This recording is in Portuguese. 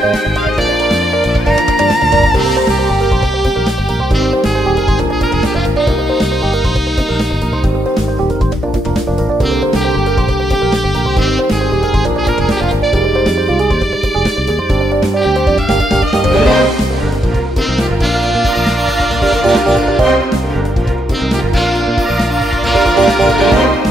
Música